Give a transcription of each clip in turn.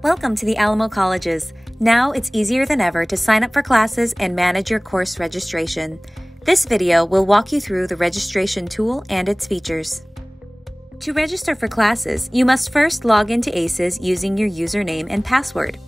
Welcome to the Alamo Colleges. Now it's easier than ever to sign up for classes and manage your course registration. This video will walk you through the registration tool and its features. To register for classes, you must first log into ACES using your username and password.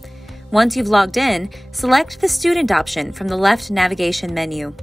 Once you've logged in, select the Student option from the left navigation menu.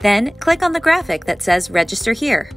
Then click on the graphic that says Register Here.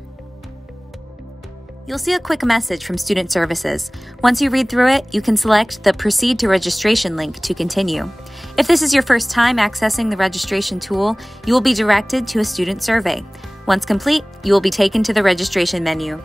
You'll see a quick message from Student Services. Once you read through it, you can select the Proceed to Registration link to continue. If this is your first time accessing the registration tool, you will be directed to a student survey. Once complete, you will be taken to the registration menu.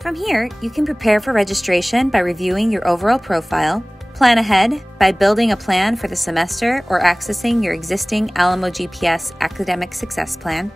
From here, you can prepare for registration by reviewing your overall profile, plan ahead by building a plan for the semester or accessing your existing Alamo GPS Academic Success Plan,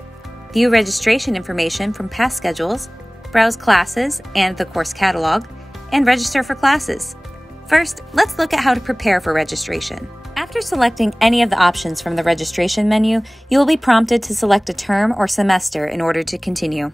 view registration information from past schedules, browse classes and the course catalog, and register for classes. First, let's look at how to prepare for registration. After selecting any of the options from the registration menu, you will be prompted to select a term or semester in order to continue.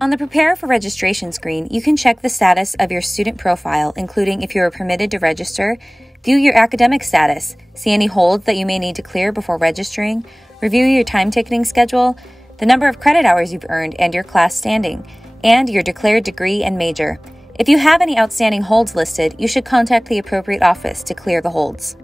On the Prepare for Registration screen, you can check the status of your student profile, including if you are permitted to register, view your academic status, see any holds that you may need to clear before registering, review your time ticketing schedule, the number of credit hours you've earned, and your class standing, and your declared degree and major. If you have any outstanding holds listed, you should contact the appropriate office to clear the holds.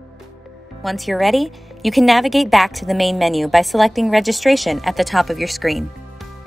Once you're ready, you can navigate back to the main menu by selecting Registration at the top of your screen.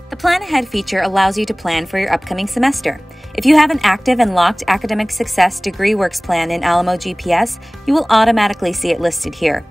The Plan Ahead feature allows you to plan for your upcoming semester. If you have an active and locked Academic Success Degree Works plan in Alamo GPS, you will automatically see it listed here.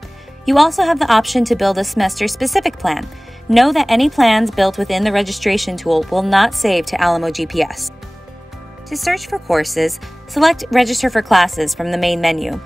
You also have the option to build a semester specific plan, Know that any plans built within the registration tool will not save to Alamo GPS. To search for courses, select Register for Classes from the main menu.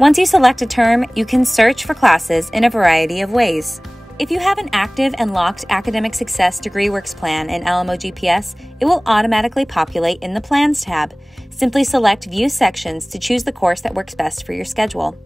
Once you select a term, you can search for classes in a variety of ways. If you have an active and locked Academic Success Degree Works plan in Alamo GPS, it will automatically populate in the Plans tab. Simply select View Sections to choose the course that works best for your schedule.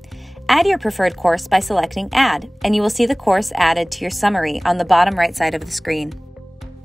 Add your preferred course by selecting Add, and you will see the course added to your summary on the bottom right side of the screen.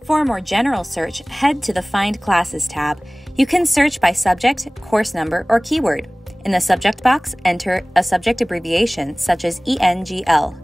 For a more general search, head to the Find Classes tab. You can search by subject, course number, or keyword. In the subject box, enter a subject abbreviation such as ENGL.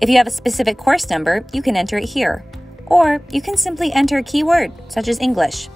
If you have a specific course number, you can enter it here. Or you can simply enter a keyword, such as English.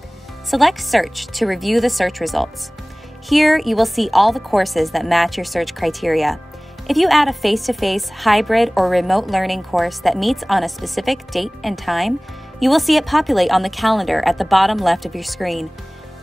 Select Search to review the search results. Here, you will see all the courses that match your search criteria. If you add a face to face, hybrid, or remote learning course that meets on a specific date and time, you will see it populate on the calendar at the bottom left of your screen.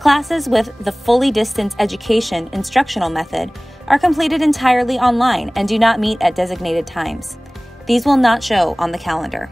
Classes with the fully distance education instructional method are completed entirely online and do not meet at designated times. These will not show on the calendar.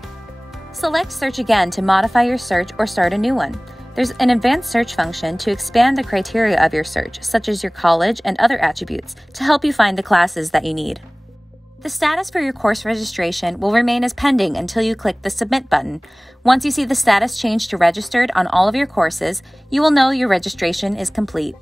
Select Search again to modify your search or start a new one. There's an advanced search function to expand the criteria of your search, such as your college and other attributes, to help you find the classes that you need. The status for your course registration will remain as pending until you click the Submit button. Once you see the status change to registered on all of your courses, you will know your registration is complete.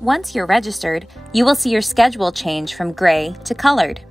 Once you're registered, you will see your schedule change from gray to colored.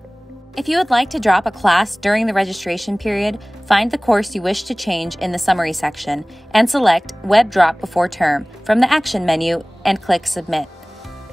If you would like to drop a class during the registration period, find the course you wish to change in the summary section and select Web Drop Before Term from the Action menu and click Submit.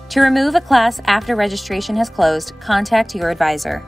To remove a class after registration has closed, contact your advisor.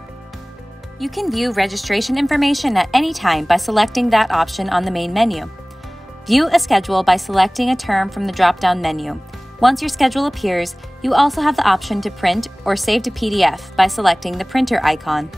You can view registration information at any time by selecting that option on the main menu. View a schedule by selecting a term from the drop down menu. Once your schedule appears, you also have the option to print or save to PDF by selecting the printer icon.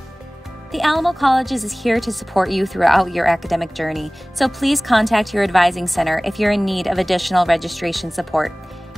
The Alamo Colleges is here to support you throughout your academic journey, so please contact your advising center if you're in need of additional registration support.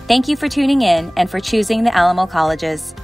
Thank you for tuning in and for choosing the Alamo Colleges.